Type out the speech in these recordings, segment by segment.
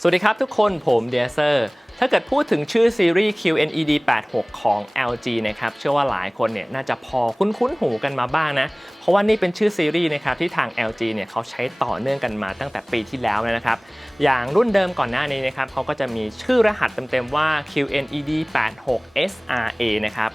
สวัสดีครับทุกคนผมเดียเซอร์ถ้าเกิดพูดถึงชื่อซีรีส์ QNED 86 ของ LG นะครับ เชื่อว่าหลายคนเนี่ยน่าจะพอคุ้นๆหูกันมาบ้างนะ เพราะว่านี่เป็นชื่อซีรีส์นะครับที่ทาง LG เนี่ยเขาใช้ต่อเนื่องกันมาตั้งแต่ปีที่แล้วนะครับ อย่างรุ่นเดิมก่อนหน้านี้นะครับเขาก็จะมีชื่อรหัสเต็มๆว่า QNED 86 SRA นะครับ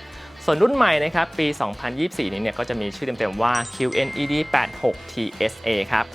ส่วนรุ่นใหม่นะครับปี 2024 นี้เนี่ยก็จะมีชื่อเต็มๆว่า QNED 86 TSA ครับ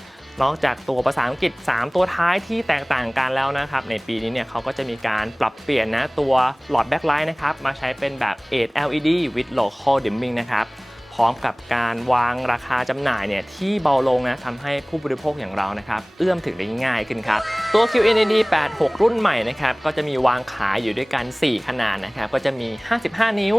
นอกจากตัวภาษาอังกฤษ 3 ตัวท้ายที่แตกต่างกันแล้วนะครับ ในปีนี้เนี่ยเขาก็จะมีการปรับเปลี่ยนนะตัวหลอดแบ็คไลท์นะครับมาใช้เป็นแบบ 8 LED with local dimming นะครับพร้อมกับการวางราคาจำหน่ายเนี่ยที่เบาลงนะทำให้ผู้บริโภคอย่างเรานะครับเอื้อมถึงได้ง่ายขึ้นครับ ตัว QNED 86 รุ่นใหม่นะครับก็จะมีวางขายอยู่ด้วยกัน 4 ขนาดนะครับก็จะมี 55 นิ้ว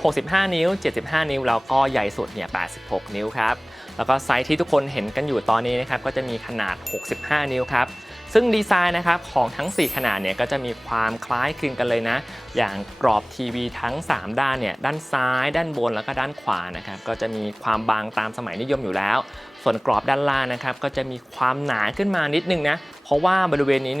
65 นิ้ว 75 นิ้ว แล้วก็ใหญ่สุดเนี่ย86 นิ้วครับ แล้วก็ไซส์ที่ทุกคนเห็นกันอยู่ตอนนี้นะครับก็จะมีขนาด 65 นิ้วครับซึ่งดีไซน์นะครับของทั้ง 4 ขนาดเนี่ยก็จะมีความคล้ายคลึงกันเลยนะ อย่างกรอบทีวีทั้ง 3 ด้านเนี่ยด้านซ้าย ด้านบนแล้วก็ด้านขวานะครับก็จะมีความบางตามสมัยนิยมอยู่แล้ว ส่วนกรอบด้านล่างนะครับก็จะมีความหนาขึ้นมานิดนึงนะ เพราะว่าบริเวณนี้เ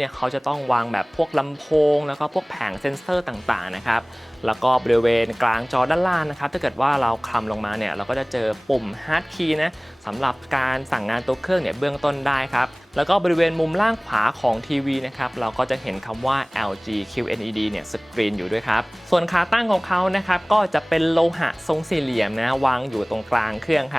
นี่ยเขาจะต้องวางแบบพวกลำโพง แล้วก็พวกแผงเซ็นเซอร์ต่างๆนะครับ แล้วก็บริเวณกลางจอด้านล่างนะครับ ถ้าเกิดว่าเราคลำลงมาเนี่ยเราก็จะเจอปุ่ม Hard Key นะสำหรับการสั่งงานตัวเครื่องเนี่ยเบื้องต้นได้ครับแล้วก็บริเวณมุมล่างขวาของทีวีนะครับเราก็จะเห็นคำว่า LG QNED เนี่ยสกรีนอยู่ด้วยครับ ส่วนขาตั้งของเขานะครับก็จะเป็นโลหะทรงสี่เหลี่ยมนะวางอยู่ตรงกลางเครื่องค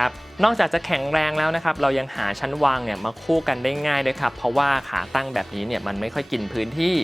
รับ นอกจากจะแข็งแรงแล้วนะครับ เรายังหาชั้นวางเนี่ยมาคู่กันได้ง่ายด้วยครับ เพราะว่าขาตั้งแบบนี้เนี่ยมันไม่ค่อยกินพื้นที่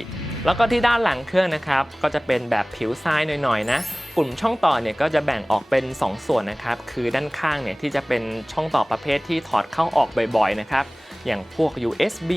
แล้วก็ที่ด้านหลังเครื่องนะครับ ก็จะเป็นแบบผิวทรายหน่อยๆนะ กลุ่มช่องต่อเนี่ยก็จะแบ่งออกเป็น 2 ส่วนนะครับ คือด้านข้างเนี่ยที่จะเป็นช่องต่อประเภทที่ถอดเข้าออกบ่อยๆนะครับ อย่างพวก USB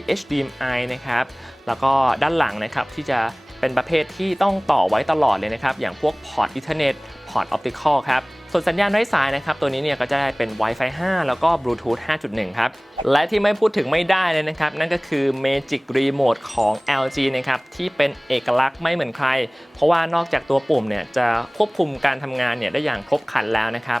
HDMI นะครับ แล้วก็ด้านหลังนะครับที่จะเป็นประเภทที่ต้องต่อไว้ตลอดเลยนะครับ อย่างพวกพอร์ตอินเทอร์เน็ต พอร์ตออปติคอลครับ ส่วนสัญญาณไร้สายนะครับ ตัวนี้เนี่ยก็จะได้เป็น Wi-Fi 5 แล้วก็ Bluetooth 5.1 ครับ และที่ไม่พูดถึงไม่ได้เลยนะครับ นั่นก็คือ Magic Remote ของ LG นะครับ ที่เป็นเอกลักษณ์ไม่เหมือนใคร เพราะว่านอกจากตัวปุ่มเนี่ยจะควบคุมการทำงานเนี่ยได้อย่างครบครันแล้วนะครับ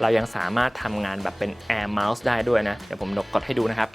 เรายังสามารถทำงานแบบเป็น Air Mouse ได้ด้วยนะ เดี๋ยวผมกดให้ดูนะครับ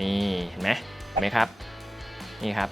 นี่เห็นไหมเห็นไหมครับ นี่ครับ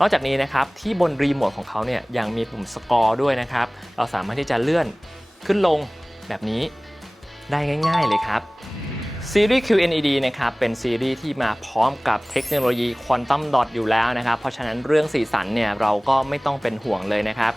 นอกจากนี้นะครับที่บนรีโมทของเขาเนี่ยยังมีปุ่มสกอร์ด้วยนะครับ เราสามารถที่จะเลื่อน ขึ้นลงแบบนี้ได้ง่าย ๆ เลยครับซีรีส์ QNED นะครับเป็นซีรีส์ที่มาพร้อมกับเทคโนโลยีควอนตัมดอทอยู่แล้วนะครับ เพราะฉะนั้นเรื่องสีสันเนี่ยเราก็ไม่ต้องเป็นห่วงเลยนะครับ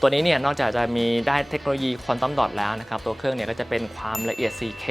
ตัวนี้เนี่ยนอกจากจะมีได้เทคโนโลยีควอนตัมดอทแล้วนะครับ ตัวเครื่องเนี่ยก็จะเป็นความละเอียด 4K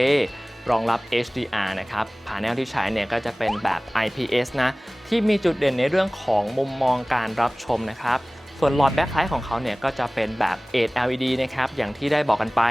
รองรับ HDR นะครับผาแนลที่ใช้เนี่ยก็จะเป็นแบบ IPS นะ ที่มีจุดเด่นในเรื่องของมุมมองการรับชมนะครับ ส่วนหลอดแบ็คไลท์ของเขาเนี่ยก็จะเป็นแบบ8 LED นะครับ อย่างที่ได้บอกกันไป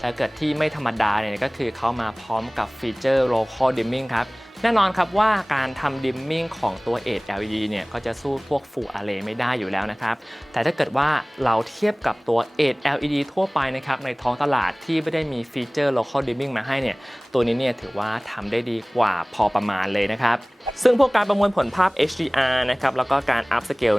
แต่เกิดที่ไม่ธรรมดาเนี่ยก็คือเขามาพร้อมกับฟีเจอร์ local dimming ครับ แน่นอนครับว่าการทำ dimming ของตัว8 LED เนี่ยก็จะสู้พวก Full Array ไม่ได้อยู่แล้วนะครับ แต่ถ้าเกิดว่าเราเทียบกับตัว8 LED ทั่วไปนะครับในท้องตลาดที่ไม่ได้มีฟีเจอร์ local dimming มาให้เนี่ยตัวนี้เนี่ยถือว่าทำได้ดีกว่าพอประมาณเลยนะครับ ซึ่งพวกการประมวลผลภาพ HDR นะครับแล้วก็การ up scale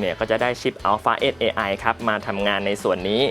เนี่ยก็จะได้ชิป Alpha 8 AI ครับมาทำงานในส่วนนี้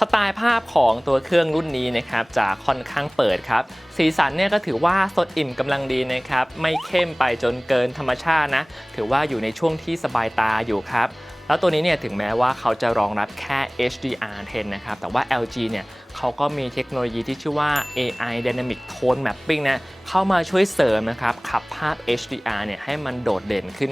สไตล์ภาพของตัวเครื่องรุ่นนี้นะครับจะค่อนข้างเปิดครับ สีสันเนี่ยก็ถือว่าสดอิ่มกำลังดีนะครับ ไม่เข้มไปจนเกินธรรมชาตินะ ถือว่าอยู่ในช่วงที่สบายตาอยู่ครับแล้วตัวนี้เนี่ยถึงแม้ว่าเขาจะรองรับแค่ HDR10 นะครับ แต่ว่า LG เนี่ยเขาก็มีเทคโนโลยีที่ชื่อว่า AI Dynamic Tone Mapping นะ เข้ามาช่วยเสริมนะครับ ขับภาพ HDR เนี่ยให้มันโดดเด่นขึ้น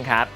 ครับ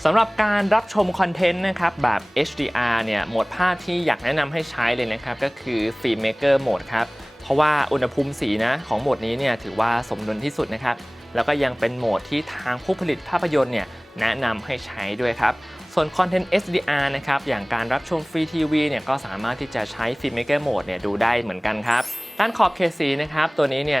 สำหรับการรับชมคอนเทนต์นะครับแบบ HDR เนี่ยโหมดภาพที่อยากแนะนำให้ใช้เลยนะครับ ก็คือ Film Maker Mode ครับ เพราะว่าอุณหภูมิสีนะของโหมดนี้เนี่ยถือว่าสมดุลที่สุดนะครับ แล้วก็ยังเป็นโหมดที่ทางผู้ผลิตภาพยนตร์เนี่ยแนะนำให้ใช้ด้วยครับ ส่วนคอนเทนต์ SDR นะครับ อย่างการรับชมฟรีทีวีเนี่ยก็สามารถที่จะใช้ Film Maker Mode เนี่ยดูได้เหมือนกันครับ ด้านขอบเขตสีนะครับตัวนี้เนี่ย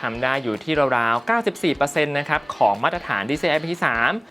ทำได้อยู่ที่ราวๆ 94%นะครับของมาตรฐาน DCI IP3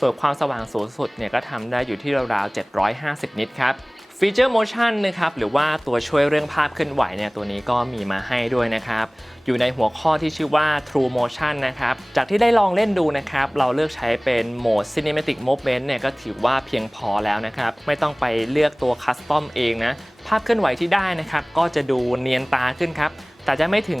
ส่วนความสว่างสูงสุดเนี่ยก็ทำได้อยู่ที่ราวๆ 750 นิตครับฟีเจอร์ motion นะครับหรือว่าตัวช่วยเรื่องภาพเคลื่อนไหวเนี่ยตัวนี้ก็มีมาให้ด้วยนะครับ อยู่ในหัวข้อที่ชื่อว่า True Motion นะครับ จากที่ได้ลองเล่นดูนะครับ เราเลือกใช้เป็นโหมด Cinematic Movement เนี่ยก็ถือว่าเพียงพอแล้วนะครับ ไม่ต้องไปเลือกตัว Custom เองนะ ภาพเคลื่อนไหวที่ได้นะครับ ก็จะดูเนียนตาขึ้นครับ แต่จะไม่ถึง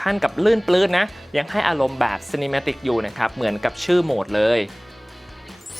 ขั้นกับลื่นปลื้นนะ ยังให้อารมณ์แบบ Cinematic อยู่นะครับ เหมือนกับชื่อโหมดเลย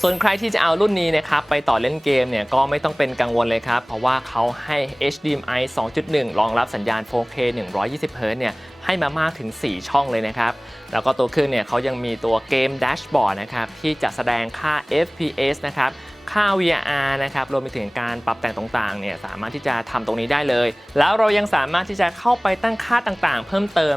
ส่วนส่วนใครที่จะเอารุ่นนี้นะครับไปต่อเล่นเกมเนี่ยก็ไม่ต้องเป็นกังวลเลยครับ เพราะว่าเขาให้ HDMI 2.1 รองรับสัญญาณ 4K 120Hz เนี่ยให้มามากถึง 4 ช่องเลยนะครับ แล้วก็ตัวเครื่องเนี่ยเขายังมีตัวเกมแดชบอร์ดนะครับที่จะแสดงค่า FPS นะครับ ค่า VRR นะครับรวมไปถึงการปรับแต่งต่างๆเนี่ยสามารถที่จะทำตรงนี้ได้เลย แล้วเรายังสามารถที่จะเข้าไปตั้งค่าต่างๆ เพิ่มเติม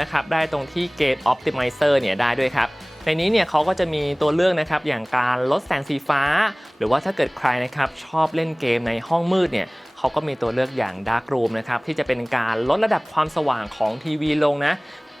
นะครับได้ตรงที่ Gate Optimizer เนี่ยได้ด้วยครับในนี้เนี่ยเขาก็จะมีตัวเลือกนะครับอย่างการลดแสงสีฟ้า หรือว่าถ้าเกิดใครนะครับชอบเล่นเกมในห้องมืดเนี่ยเขาก็มีตัวเลือกอย่าง Dark Room นะครับที่จะเป็นการลดระดับความสว่างของทีวีลงนะ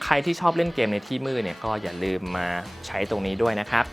ใครที่ชอบเล่นเกมในที่มืดเนี่ยก็อย่าลืมมาใช้ตรงนี้ด้วยนะครับ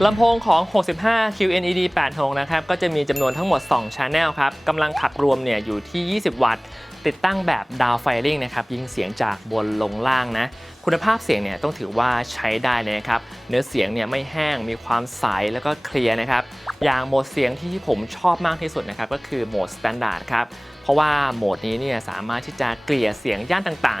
ลำโพงของ 65 QNED 86 นะครับ ก็จะมีจำนวนทั้งหมด 2 Channel ครับ กำลังขับรวมเนี่ยอยู่ที่ 20 วัตต์ ติดตั้งแบบดาวไฟริงนะครับ ยิงเสียงจากบนลงล่างนะ คุณภาพเสียงเนี่ยต้องถือว่าใช้ได้เลยนะครับ เนื้อเสียงเนี่ยไม่แห้ง มีความใสแล้วก็เคลียร์นะครับ อย่างโหมดเสียงที่ผมชอบมากที่สุดนะครับ ก็คือโหมด Standard ครับ เพราะว่าโหมดนี้เนี่ยสามารถที่จะเกลี่ยเสียงย่านต่าง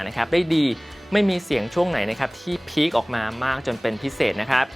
ๆนะครับได้ดี ไม่มีเสียงช่วงไหนนะครับที่พีคออกมามากจนเป็นพิเศษนะครับ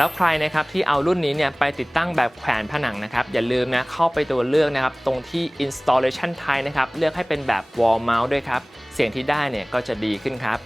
แล้วใครนะครับที่เอารุ่นนี้เนี่ยไปติดตั้งแบบแขวนผนังนะครับอย่าลืมนะเข้าไปตัวเลือกนะครับตรงที่ installation type นะครับเลือกให้เป็นแบบ wall mount ด้วยครับเสียงที่ได้เนี่ยก็จะดีขึ้นครับ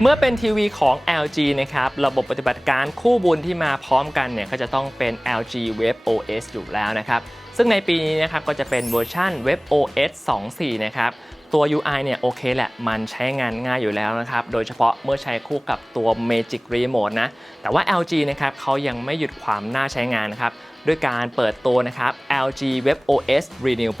เมื่อเป็นทีวีของ LG นะครับ ระบบปฏิบัติการคู่บุญที่มาพร้อมกันเนี่ยก็จะต้องเป็น LG Web OS อยู่แล้วนะครับ ซึ่งในปีนี้นะครับก็จะเป็นเวอร์ชัน Web OS 2.4 นะครับ ตัว UI เนี่ยโอเคแหละ มันใช้งานง่ายอยู่แล้วนะครับ โดยเฉพาะเมื่อใช้คู่กับตัว Magic Remote นะ แต่ว่า LG นะครับเขายังไม่หยุดความน่าใช้งานนะครับ ด้วยการเปิดตัวนะครับ LG Web OS Renew โ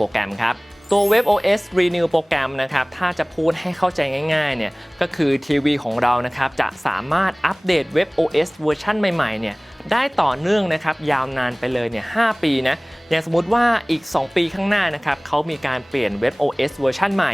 ปรแกรมครับตัว Web OS Renew โปรแกรมนะครับ ถ้าจะพูดให้เข้าใจง่าย ๆ เนี่ย ก็คือทีวีของเรานะครับ จะสามารถอัปเดต Web OS เวอร์ชันใหม่ ๆ เนี่ย ได้ต่อเนื่องนะครับยาวนานไปเลยเนี่ย5ปีนะอย่างสมมติว่าอีก 2 ปีข้างหน้านะครับเขามีการเปลี่ยน Web OS เวอร์ชันใหม่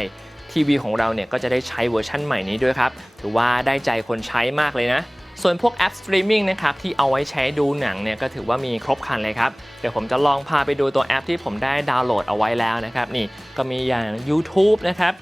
ทีวีของเราเนี่ยก็จะได้ใช้เวอร์ชันใหม่นี้ด้วยครับถือว่าได้ใจคนใช้มากเลยนะ ส่วนพวกแอปสตรีมมิ่งนะครับที่เอาไว้ใช้ดูหนังเนี่ยก็ถือว่ามีครบครันเลยครับ เดี๋ยวผมจะลองพาไปดูตัวแอปที่ผมได้ดาวน์โหลดเอาไว้แล้วนะครับ นี่ก็มีอย่าง YouTube นะครับ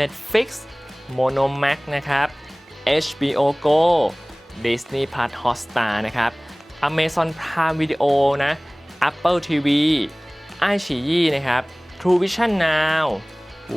Netflix Monomax นะครับ HBO Go Disney Plus Hotstar นะครับ Amazon Prime Video นะ Apple TV ไอฉียี่นะครับ True Vision Now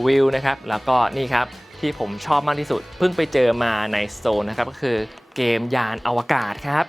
วิวนะครับ แล้วก็นี่ครับ ที่ผมชอบมากที่สุด เพิ่งไปเจอมาในโซนนะครับ ก็คือเกมยานอวกาศครับ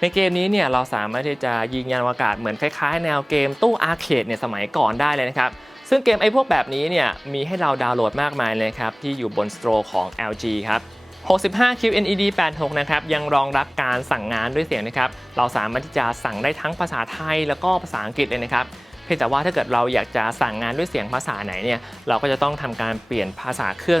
ในเกมนี้เนี่ยเราสามารถที่จะยิงยานอวกาศเหมือนคล้ายๆ แนวเกมตู้อาร์เคดเนี่ยสมัยก่อนได้เลยนะครับ ซึ่งเกมไอ้พวกแบบนี้เนี่ยมีให้เราดาวน์โหลดมากมายเลยครับ ที่อยู่บนสโตร์ของ LG ครับ 65 QNED 86 นะครับ ยังรองรับการสั่งงานด้วยเสียงนะครับ เราสามารถที่จะสั่งได้ทั้งภาษาไทยแล้วก็ภาษาอังกฤษเลยนะครับเพียงแต่ว่าถ้าเกิดเราอยากจะสั่งงานด้วยเสียงภาษาไหนเนี่ยเราก็จะต้องทำการเปลี่ยนภาษาเครื่อง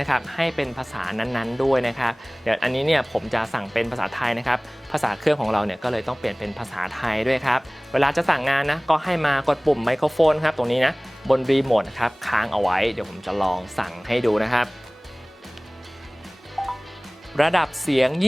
นะครับให้เป็นภาษานั้นๆ ด้วยนะครับเดี๋ยวอันนี้เนี่ยผมจะสั่งเป็นภาษาไทยนะครับภาษาเครื่องของเราเนี่ยก็เลยต้องเปลี่ยนเป็นภาษาไทยด้วยครับเวลาจะสั่งงานนะก็ให้มากดปุ่มไมโครโฟนครับตรงนี้นะบนรีโมทนะครับค้างเอาไว้เดี๋ยวผมจะลองสั่งให้ดูนะครับ ระดับเสียง 25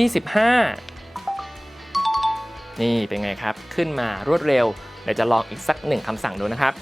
นี่เป็นไงครับ ขึ้นมารวดเร็ว เดี๋ยวจะลองอีกสักหนึ่งคำสั่งดูนะครับ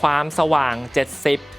ความสว่าง 70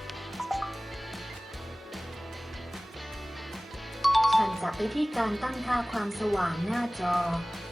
ไปที่การตั้งค่าความสว่างหน้าจอ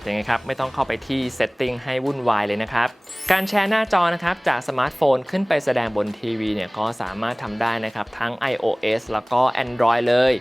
ยังไงครับ ไม่ต้องเข้าไปที่ Setting ให้วุ่นวายเลยนะครับ การแชร์หน้าจอนะครับ จากสมาร์ทโฟนขึ้นไปแสดงบนทีวีเนี่ยก็สามารถทำได้นะครับ ทั้ง iOS แล้วก็ Android เลย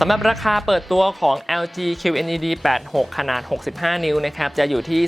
สำหรับราคาเปิดตัวของ LG QNED 86 ขนาด 65 นิ้วนะครับ จะอยู่ที่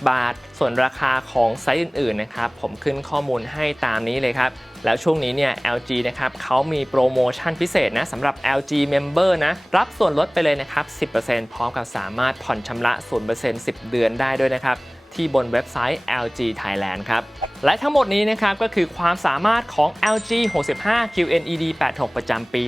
39,990 บาท ส่วนราคาของไซส์อื่นๆ นะครับ ผมขึ้นข้อมูลให้ตามนี้เลยครับ แล้วช่วงนี้เนี่ย LG นะครับเขามีโปรโมชั่นพิเศษนะสำหรับ LG Member นะ รับส่วนลดไปเลยนะครับ 10%พร้อมกับสามารถผ่อนชำระ 0% 10 เดือนได้ด้วยนะครับ ที่บนเว็บไซต์ LG Thailand ครับ และทั้งหมดนี้นะครับก็คือความสามารถของ LG 65 QNED 86 ประจำปี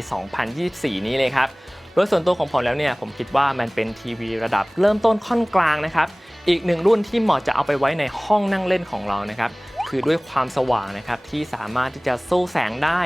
2024 นี้เลยครับโดยส่วนตัวของผมแล้วเนี่ยผมคิดว่ามันเป็นทีวีระดับเริ่มต้นค่อนกลางนะครับอีกหนึ่งรุ่นที่เหมาะจะเอาไปไว้ในห้องนั่งเล่นของเรานะครับคือด้วยความสว่างนะครับที่สามารถที่จะสู้แสงได้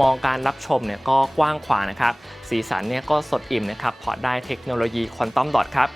มองการรับชมเนี่ยก็กว้างขวางนะครับ สีสันเนี่ยก็สดอิ่มนะครับเพราะได้เทคโนโลยีควอนตัมดอทครับ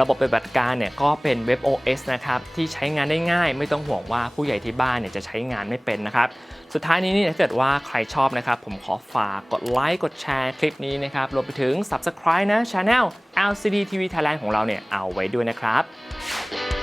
ระบบปฏิบัติการเนี่ยก็เป็นเว็บ OS นะครับที่ใช้งานได้ง่าย ไม่ต้องห่วงว่าผู้ใหญ่ที่บ้านเนี่ยจะใช้งานไม่เป็นนะครับสุดท้ายนี้นี่ถ้าเกิดว่าใครชอบนะครับ ผมขอฝากกดไลค์กดแชร์คลิปนี้นะครับรวมไปถึง Subscribe นะ Channel LCD TV Thailand ของเราเนี่ยเอาไว้ด้วยนะครับ